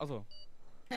Achso.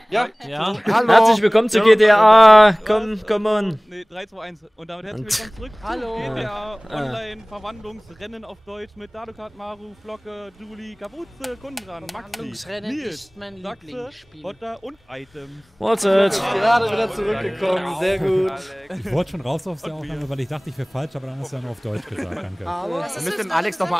Ja. Ja. Hallo. Herzlich willkommen zu Ja. GTA. Komm, komm on. Nee, 3, 2, 1. Und damit herzlich willkommen zurück Hallo. zu GTA Ah. Online Verwandlungsrennen auf Deutsch mit Dadukat, Maru, Flocke, Julie, Kapuze, Kundran, Maxi, Verwandlungsrennen Nils, ist mein Sachse, Lieblingsspiel. Botta und Items. What's it? Gerade wieder zurückgekommen, sehr gut. Ich wollte schon raus aus der. Aufnahme, weil ich dachte, ich wäre falsch, aber dann hast du ja nur auf Deutsch gesagt, danke. Aber Wir müssen dem Alex nochmal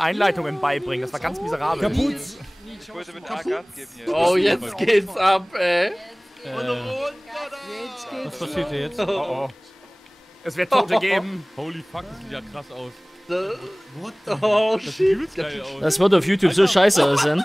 Einleitungen beibringen, das war ganz miserabel. Kaputz! Ich wollte mit A Gas geben hier. Oh, jetzt geht's ab, ey. Was passiert hier jetzt? Oh, oh. Es wird Tote geben. Holy fuck, das sieht ja krass aus. Oh, Das sieht shit. übelst geil aus. Das wird auf YouTube so scheiße aussehen.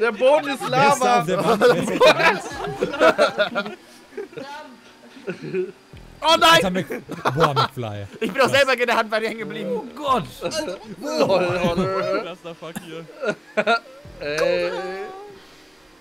Der Boden ist der Lava. Wand? Wer ist der Wand? Oh nein! Alter, Mc... Boah, McFly. Ich bin doch selber in der Hand bei dir hängen geblieben. Oh Gott! Lol, Alter. Clusterfuck hier. Ey.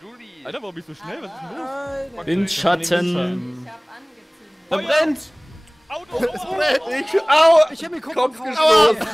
Juli. Alter, warum bist du so schnell? Was ist denn los? Windschatten. Da brennt. Auto! Es brennt. Ich, au. ich hab mir Kopf, Kopf gestoßen.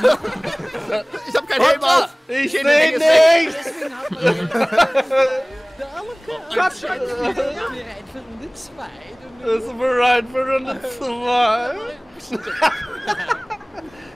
Ich hab keinen Helm auf! Ich seh nichts. 2. Es ist bereit für Runde 2.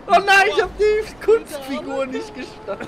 Oh nein, ich hab die Kunstfigur nicht gestartet.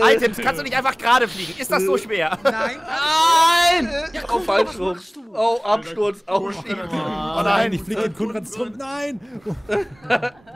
Items, kannst du nicht einfach gerade fliegen? Ist das so schwer? Nein. Nein! Ja, oh, komm, falsch was rum. Oh, Absturz. Oh, shit. Oh nein, ich fliege in Konrads Trumpf. Nein!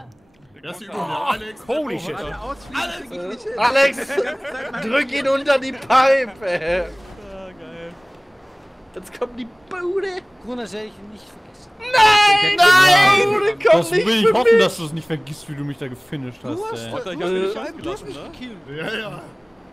Holy shit. Alex, drück ihn unter die Pipe. Ah, geil. Jetzt kommt die Bude. Gruna soll ich ihn nicht vergessen. Nein, nein, die Bude kommt Das nicht will ich hoffen, mich. dass du es nicht vergisst, wie du mich da gefinisht hast, ey. Botta, ich hab mir die Äh, Chance Du hast gelassen, mich ne?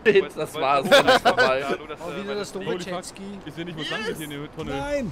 gekillt. Das war's, dann ist vorbei. Ja, du, das, Oh, äh, wieder das dumme. Jetski. Ich seh nicht, wo es lang geht hier in dem Tunnel. Nein!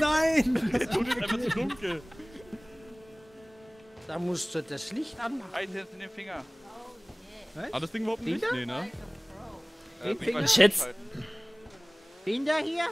Nein! Der Tunnel ist einfach zu dunkel. Da musst du das Licht anmachen. Items in den Finger. Ah, das Ding überhaupt nicht? Nee, ne? Äh, mal Ich die schätz- Schalten. Bin da hier?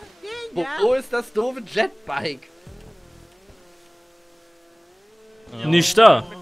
Wo, wo ist das doofe Jetbike? Nicht da. Oh.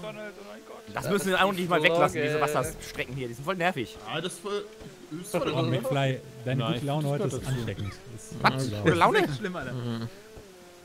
Das müssen wir eigentlich mal weglassen, diese. Wasserstrecken hier. Die sind voll nervig. Oh, McFly, deine Nein, gute Laune ich heute ist das ist ansteckend. Das Was? ist Gute Laune?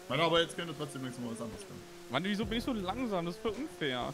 Nein, aber jetzt könnte trotzdem nächstes Mal was anderes kommen. Mann, wieso bin ich so langsam? Das ist voll unfair.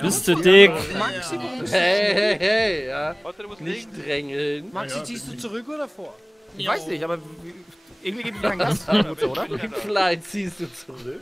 Bist du dick? Maximum. Hey, hey, hey, ja. Warte, du musst Nicht drängeln. Maxi, ziehst du zurück oder vor? Ich weiß nicht, aber wie- irgendwie geht Gas. Gut so, oder? Vielleicht ziehst du zurück.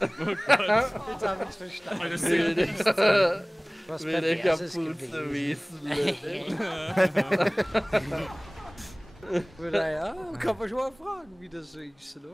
Jetzt hab ich's verstanden. Was will der Perverses Kapuze gewesen. Naja, kann man schon mal fragen, wie das so ist, ne?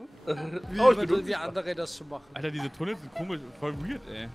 Wie, Oh, man- wie andere das so machen. Alter, diese Tunnels sind komisch, voll weird, ey.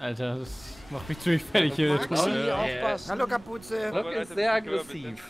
Alter, das macht mich ziemlich fertig hier. Tunnel. aufpassen. Hallo Kapuze. Lock ist sehr aggressiv.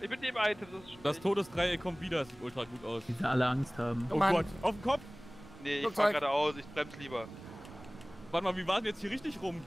Ich bin neben Items, das ist Das Todesdreieck kommt wieder, das sieht ultra gut aus. Die alle Angst haben. Oh Mann. Gott, auf den Kopf! Nee, ich fahr geradeaus, ich bremse lieber. Warte mal, wie war denn jetzt hier richtig rum?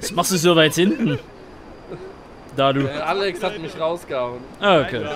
Was machst du so weit hinten? Da du. Äh, Alex hat mich rausgehauen. Ah, okay.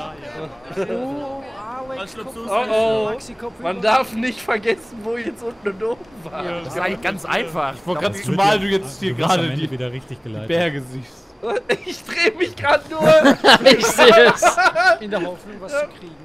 Oh, Alex. Oh oh. Man darf nicht vergessen, wo jetzt unten und oben war. Das ist eigentlich ganz einfach. Ich wollte gerade, zumal ja- du jetzt hier gerade die wieder richtig geleitet. Berge siehst. Ich dreh mich gerade nur. Ich sehe es. In der Hoffnung, was zu kriegen.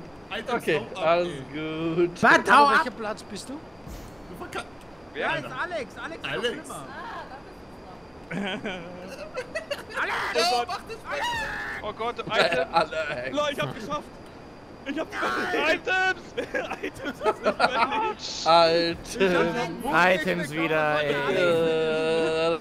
Okay, alles gut. Warte, hau welcher Platz bist du? Wer? Alex, Alex, Alex! Oh Gott, Äh, Items! Alex. Lol, ich hab's geschafft! Ich hab's geschafft! Items! Items, ist fertig! Alter. Items wieder, ey.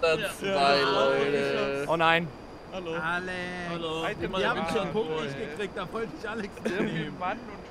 Das zwei Leute. Oh nein. Hallo. Hallo. Items Wir haben schon den Punkt nicht gekriegt, da wollte ich Alex Irgendwie Mann und...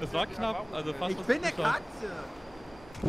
Das war knapp, also fast Ich bin eine. Katze!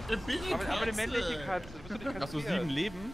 Ich bin eine Aber, aber eine Katze! männliche Katze, du bist doch nicht Hast du sieben Leben?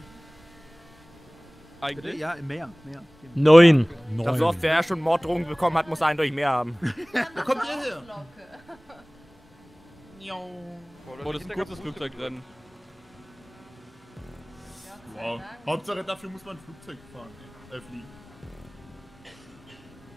Eigentlich? Ja, mehr, mehr. Neun. Ich glaube, so oft wer schon Morddrohungen bekommen hat, muss er eindeutig mehr haben. Wo kommt ihr her? Boah, Oh, das ist ein kurzes Flugzeugrennen. Wow. Hauptsache dafür muss man ein Flugzeug fahren, äh, fliegen.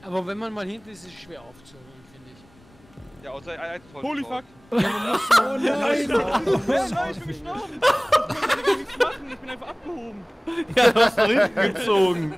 Aber wenn man mal hinten ist, ist es schwer aufzuholen, finde ich. Ja, außer ein Holy fuck! Ja, man muss oh nein! Nein, ich bin gestorben! konnte gar nichts machen, ich bin einfach abgehoben. Ja, du hast nach hinten gezogen.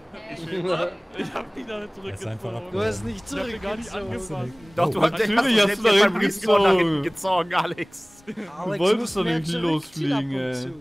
Ich hab die da zurückgezogen. Du hast nicht Ich hab den gar nicht zurückgezogen. Doch, du Oh, hast natürlich hast du da hinten Respawn nach hinten gezogen. gezogen, Alex. Alex wolltest doch nicht losfliegen, ey.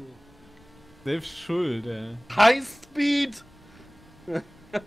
Selbst schuld, ey. Highspeed!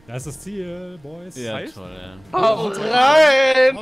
Das ist das Ziel, Boys. Ja, heißt- toll, ey. Haut rein!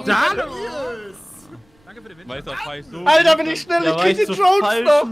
Danke für den du, so. Alter, bin ich schnell, ich krieg zum Drones noch!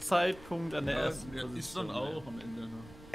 Zeitpunkt an der Ja, ersten ja, ist dann auch am Ende. Ne?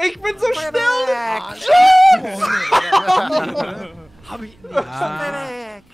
Ich bin so schnell! Hab ich nicht.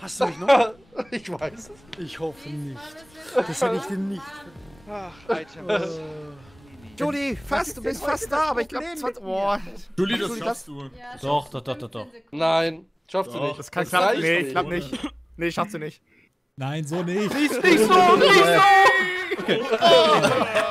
Hast du mich noch? Ich weiß es. Ich hoffe nicht. Das hätte ich dir nicht. Ach, Items. Juli, fast, du bist fast da, aber ich glaube 20. Boah. Juli, das Juli, schaffst du. Doch, doch, doch, doch, doch. Nein, schaffst du nicht. Das kann klappen. Nee, nicht. klappt nicht. Nee, schaffst du nicht. Nein, so nicht. Nicht so, nicht so!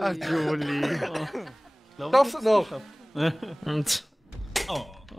Ach, Juli. Schaffst du noch? Und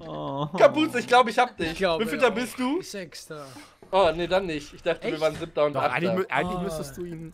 Oh. Kapuze, ich glaube, ich hab dich. Ich Wie viel da bist du? Sechster. Oh, nee, dann nicht. Ich dachte, wir Echt? waren siebter und Doch, eigentlich, achter. eigentlich Ah. müsstest du ihn.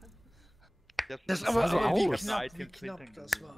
Das aber, so aber wie aus. knapp, wie knapp das war.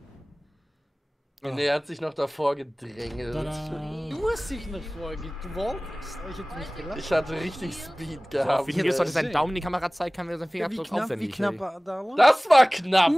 Nee, er hat sich noch davor gedrängelt. Tada. Du hast dich noch vorgegeben. Du wolltest. Ich hätte nicht gelassen. Ich hatte richtig Speed So, gehabt. wie Nils heute seinen sehen. Daumen in die Kamera zeigt, kann wir seinen Ja, wie Fingerabdruck knapp, aufwenden. wie knapp war da lang? Das war knapp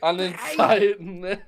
an den Zeiten. Ne?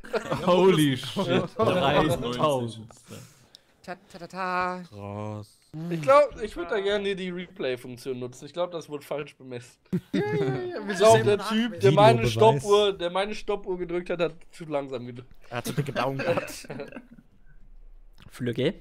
Holy shit. 3000. Ta ta ta ta. Krass. Ich glaube, ich würde da gerne die Replay-Funktion nutzen. Ich glaube, das wurde falsch bemessen. Ja, Ich wir glaube, sehen der Typ, der meine. Stoppuhr, der meine Stoppuhr gedrückt hat, hat zu langsam gedrückt. Er hat so dicke Daumen gehabt. Flügge.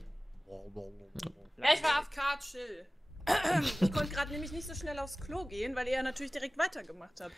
Ja, ich war AFK, chill. ich konnte gerade nämlich nicht so schnell aufs Klo gehen, weil ihr ja natürlich direkt weitergemacht habt.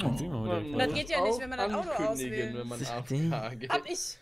Direkt Und das geht ja nicht, wenn man das Auto auswählt. wenn man Das AFK geht. Hab ich.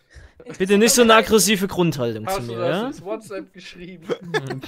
Bitte nicht so eine aggressive Grundhaltung zu Hast du mir, das ja? ins WhatsApp geschrieben?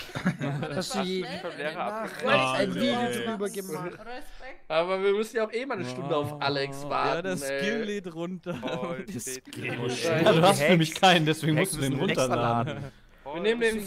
Hast du je Vom Lehrer abgefragt. ein Video Ey. drüber gemacht? Respekt. Aber wir müssen ja auch eh mal eine Stunde auf Alex warten. Ja, der Skill lädt runter. Voll spät. Ja, du hast nämlich keinen, deswegen musst du den runterladen. laden. Wir nehmen den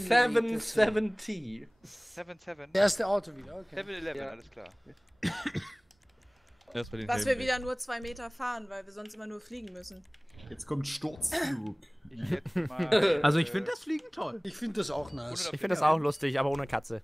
770. 7, 7. Das erste Auto wieder, okay. 7-Eleven, Ja. alles klar. Erst bei den Was wir wieder nur zwei Meter fahren, weil wir sonst immer nur fliegen müssen. Jetzt kommt Sturzflug. Ich hätte mal. Also ich finde das Fliegen toll. Ich finde das auch nice. Ich finde das auch lustig, aber ohne Katze.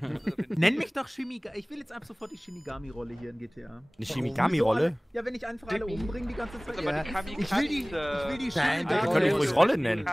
Nenn mich doch Shinigami. Ich will jetzt ab sofort die Shinigami-Rolle hier in GTA. Eine Shimigami-Rolle? Ja, wenn ich einfach alle umbringe die ganze Zeit. Ja. Ich will die, ich will die Nein, Wir können die ruhig Rolle nennen.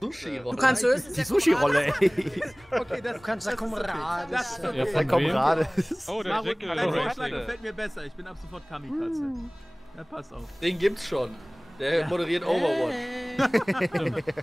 Sushi-Rolle. Du kannst höchstens Die Sushi-Rolle, ey. Okay, das, Du kannst da Kamerad. das ist okay. Ja, Da von kommt wem? gerade. Oh, der. Vorschlag gefällt mir besser. Ich bin ab sofort Kamikaze. Ja, pass auf. Den gibt's schon. Der moderiert Overwatch.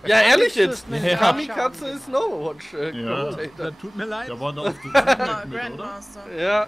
Ja, ehrlich jetzt. Ja. Kamikaze ist ein Overwatch. Äh, Ja. Commentator. Das tut mir leid. Der war da auf? Grandmaster. Ja.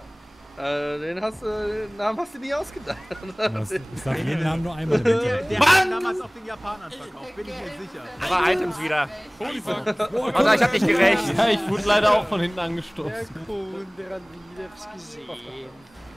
Äh, den hast du, den Namen hast du nie ausgedacht. Das, ich sag jeden Namen nur einmal Der, Internet. der hat damals auf den Japanern verkauft, bin ich mir sicher. Aber Items wieder. Holy fuck. Oder ich hab nicht gerecht. Ja, ich wurde leider auch von hinten angestoßen. Der Kunde hat wieder was gesehen.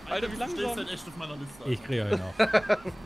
Alter, wie Du stehst langsam. halt echt auf meiner Liste. Ich kriege euch noch.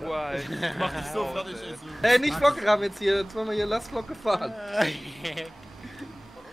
Boah, mach dich so fertig, ey. So. Ey, nicht Flocke haben jetzt hier. Jetzt wollen wir hier Lastflocke fahren.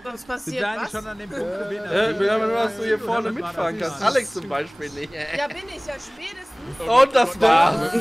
Was Sind passiert wir eigentlich was? schon an dem Punkt gewesen? Äh, haben nur, dass du hier vorne mitfahren kannst. Alex zum Beispiel nicht. Ja, bin ich ja spätestens. Und das war's.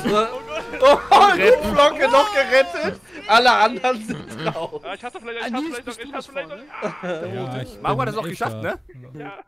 Oh, gut, Flocke noch gerettet. Alle anderen sind drauf. Ich hasse vielleicht, ich Nils, vielleicht noch, ich hasse vielleicht noch. Ja, Marco hat das auch geschafft, ne?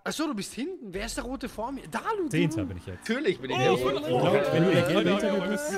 Achso, du bist hinten. Wer ist der rote vor mir? Da, du. Zehnter bin ich jetzt. Natürlich bin ich glaub, wenn du gelbe hinter mir bist,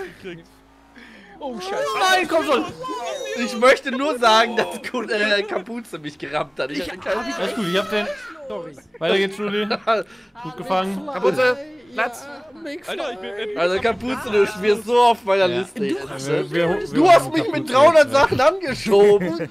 Oh, scheiße. Nein, komm schon! Ich möchte nur sagen, dass äh, Kapuze mich gerammt hat. Ich hatte keinen Alles gut, ich hab den. Sorry. Weiter geht's, Juli. Gut gefangen. Kapuze, Platz! Alter, ich bin. Also Kapuze, du schmierst so auf meiner Ja. Liste. Wir- wir- wir Du haben hast mich mit kaputt 300 jetzt, Sachen angeschoben.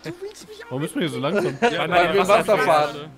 Warum bist du hier so langsam? Weil wir Wasser fahren.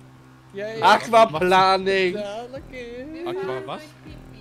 Ja, ja. Aquaplaning. Ja. Aqua, was?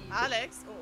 Alex, oh oh.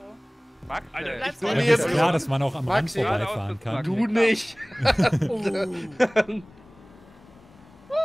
Max, Alter, äh, bleibst du du mir es jetzt- ist klar, dass man auch am Rand vorbeifahren kann. Du nicht.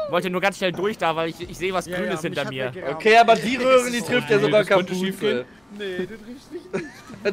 Wollte nur ganz schnell durch da, weil ich, ich sehe was Ja, Grünes ja, hinter mir. Okay, aber die Röhren, die trifft ja sogar Kapuze. Nee, du triffst nicht.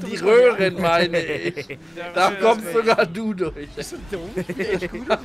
Die Röhren meine ich. Da kommst sogar du durch. Bist du dumm? Ich bin gut.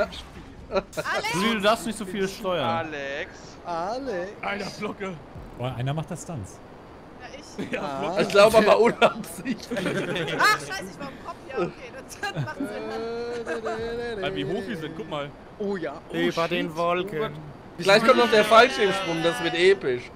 Juli, du darfst nicht so viel steuern. Alex. Alle. Alter, Flocke. Boah, einer macht das Stunts. Ja, ich. Ah. Ich glaube aber unabsichtlich. Ach, scheiße, ich war im Kopf. Ja, okay, das, macht Sinn. Weil wie hoch wir sind, guck mal. Oh ja. Oh, Über shit. den Wolken. Gleich kommt noch der Fallschirmsprung, das wird episch.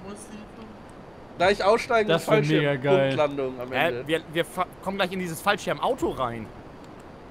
Gleich aussteigen Das und wird mega geil. Punktlandung am Hä, Ende. wir, wir fa- kommen gleich in dieses Fallschirm-Auto rein.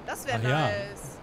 Das wäre Ach ja. nice.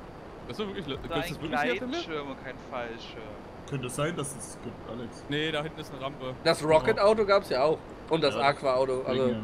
Das ist wirklich. Da Gibt's das wirklich? Gleitschirm und kein Fallschirm. Könnte sein, dass es gibt, Alex. Nee, da hinten ist eine Rampe. Das Rocket-Auto gab's ja auch. Und das Ja. Aqua-Auto. Also, Ja.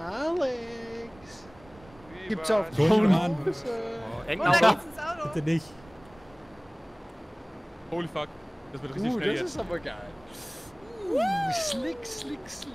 Alex. Gibt's auf So schon an. Eng Und da geht's ins Auto. Bitte nicht. Holy fuck. Das wird richtig Uh, schnell das jetzt. ist aber geil. Uh, slick, slick, slick.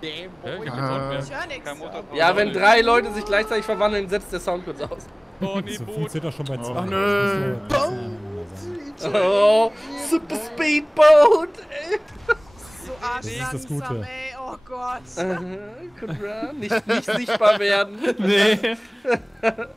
Damn, mehr? Ich Motor. ja, wenn drei Leute sich gleichzeitig verwandeln, setzt der Sound kurz aus. Oh nee, So funktioniert doch schon bei zwei. Ach, nö. Oh, Super Speedboat. ey. So arg Das ist das langsam, Gute. ey. Oh Gott. Äh, nicht, nicht sichtbar werden. Nee.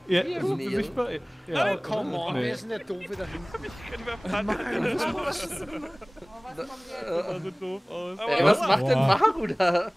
ja, so Neil. sichtbar. Ja. Oh, come on, Nee. wer ist denn der Doofe da hinten? Ich kann überfahren. Das sah so doof aus. Ey, was macht denn. Maru da?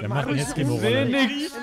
Der macht einen jetzt Game Seh Over. nix.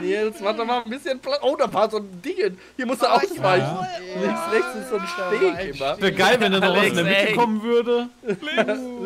Nils, doch mal ein bisschen Platz. Oh, da war so ein Ding. Hier musst du ausweichen. Ja. Links, rechts ist so ein Steg immer. Wäre geil, wenn er noch aus in der Mitte kommen würde.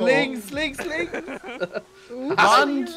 Links, links, links. Wand.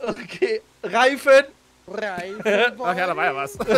Okay, Reifen. Ach ja, da war ja was.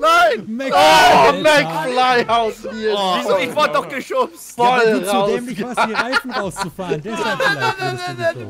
Nein! Oh, McFly haut Nils. Wieso? Ich wurde doch geschubst. Ja, weil Voll du zu raus. dämlich warst, die Reifen rauszufahren. Deshalb.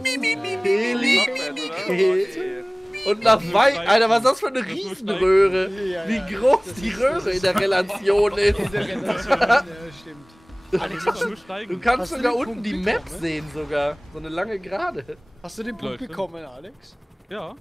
Und nach weit. Alter, was ist das für eine Riesenröhre? Wie groß die Röhre in der Relation ist. ja, stimmt. Du kannst sogar unten Punkt die bekommen? Map sehen sogar. So eine lange Gerade. Hast du den Punkt Leute. bekommen, Alex? Ja.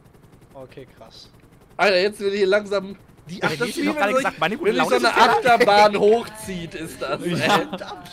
Okay, krass. Alter, jetzt wird hier langsam. Die, ach, das ist wie wenn, gesagt, meine gute wenn Laune so eine Achterbahn hochzieht, ist das. Ey.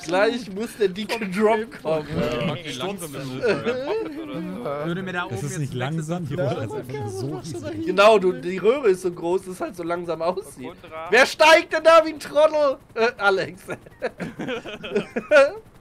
Gleich muss der dicke Drop kommen. Ich mag wie langsam das ist. Würde mir da oben Das ist jetzt nicht langsam, die Röhre ist einfach so riesig. Genau, du, die Röhre ist so groß, dass es halt so langsam aussieht. Wer steigt denn da wie ein Trottel? Äh, Alex.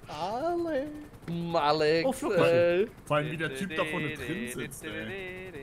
Alex. Hm, Alex. Oh, äh, Vor allem wie der Typ da vorne drin sitzt, ey.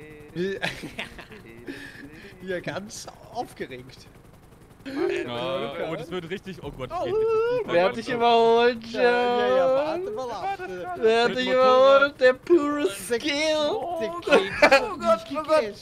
Ja, ganz aufgeregt. Ja, oh, das wird richtig. Oh Gott, Oh, wer hat dich überholt, John? Ja, ja, ja, warte mal ab. Wer hat dich überholt? Der pure Der Skill. Oh Gott, oh Gott.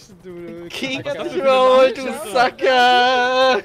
King hat dich überholt, du Sacker.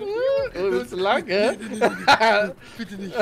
Oh, bist du lange? Bitte nicht.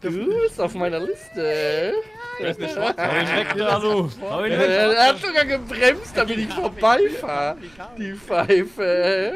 Du bist auf meiner Liste. Wer ist der Schwarze? Hau ihn weg, Dalu. Hau ihn weg. Er hat sogar gebremst, damit ich vorbeifahre. Die Pfeife.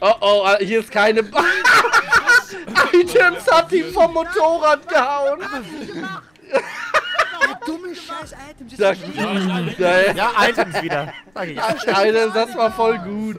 Oh oh, hier ist keine ba Items hat die vom Motorrad gehauen. Dumme scheiß Items. Da, da, Ja, Items wieder. Sag ich. Alter, das war voll gut.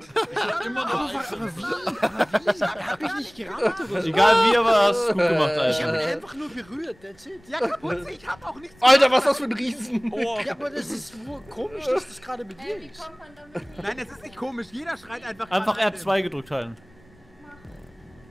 Hab ich nicht gerammt oder so? Egal wie, aber hast du gut gemacht, Ich hab ihn Alter. einfach nur berührt, that's it. Ja, kaputt, ich hab auch nichts Alter, was ist das für ein Riesen? Oh, Ja, aber das ist wohl komisch, dass das gerade mit dir Ey, wie ist. kommt man damit? Nein, das ist nicht komisch. Jeder schreit einfach. Einfach gerade R2 gedrückt halten.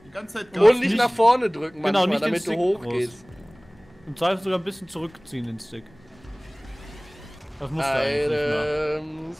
Die ganze Zeit Und nicht nicht- nach vorne drücken Genau, manchmal, nicht den damit du hochgehst. Im Zweifel sogar ein bisschen zurückziehen, den Stick. Das mehr. Items.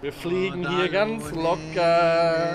Wir fliegen Oh, hier ganz locker.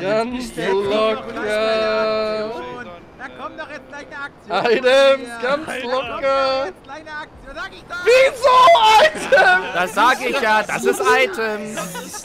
Ganz locker. Da kommt doch jetzt gleich eine Aktion. Items, ganz Da kommt locker. jetzt gleich eine Aktion. Sag ich doch. Wieso, Items? Das sag ich ja, das ist Items.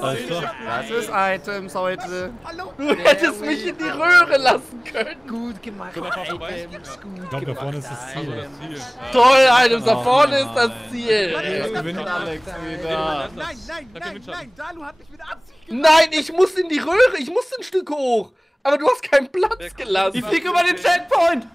Alter. Das ist Items heute. Hallo. Du hättest mich in die Röhre lassen können. Gut gemacht. Können? Items, gut Ich glaube, da vorne ist das Also Ziel. Ziel. Ja. Toll, Items, da vorne ist das Ziel. Jetzt gewinnt Alex wieder. Nein, nein, nein, nein. Dalu hat mich mit Absicht Nein, ich muss in die Röhre, ich muss ein Stück hoch. Aber du hast keinen Platz gelassen. Ich fliege über den Checkpoint!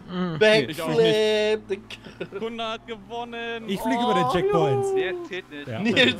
Ich auch Backflip. Kunde hat gewonnen. Ich fliege über den Checkpoints. Der zählt nicht. Nils.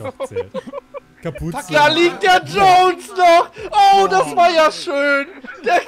Zählt. Kapuze. Da liegt der Jones noch. Oh, das war ja schön. Der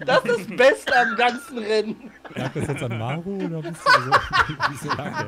das ist das Beste am ganzen Rennen. Lag das jetzt an Maru oder bist du lag der da?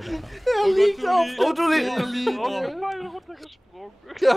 Er liegt auf Oh, du liegst. Linie. Mal runtergesprungen. Ja.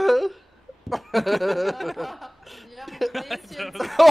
Ja, mit Bläschen. Oh,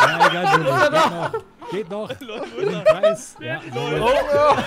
Ja, egal, du lebst noch. Geht noch. Den er? Kreis. Ja, Lol. jawohl.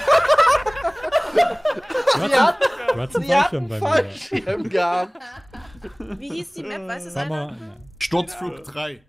Du Sie hat, hast, du hast einen Fallschirm bei mir. Fallschirm gehabt. Wie hieß die Map? Weiß es einer? Sturzflug 3.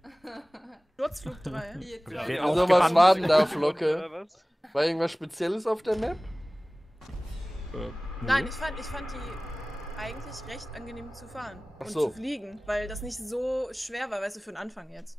Sturzflug 3. Wer Also was war denn da, Flocke? War irgendwas Spezielles auf der Map? Nein, ich fand, ich fand die eigentlich recht angenehm zu fahren Ach und so. zu fliegen, weil das nicht so schwer war, weißt du, für den Anfang jetzt.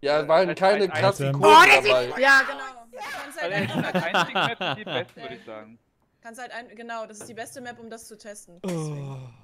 Ja, waren keine Ein- ein- krassen Kurven Oh, der sieht- dabei. Ja, genau. Du kannst halt, Also einfach, als einzigen Map sind die besten, würde ich sagen. Kannst halt ein, genau, das ist die beste Map, um das zu testen. Deswegen.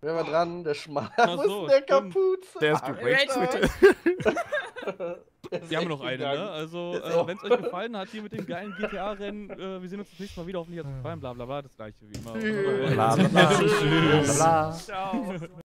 Wer war dran? Der ist so, denn der. Kapuze? Der ist Ah, geraged. Ist Wir haben noch eine, gegangen. ne? Also, Ist äh, wenn es euch gefallen hat, hier mit dem geilen GTA-Rennen, äh, wir sehen uns das nächste Mal wieder. Hoffentlich hat es gefallen, bla bla bla, das gleiche wie immer. Bla, bla, bla. Tschüss. Bla, bla. Ciao.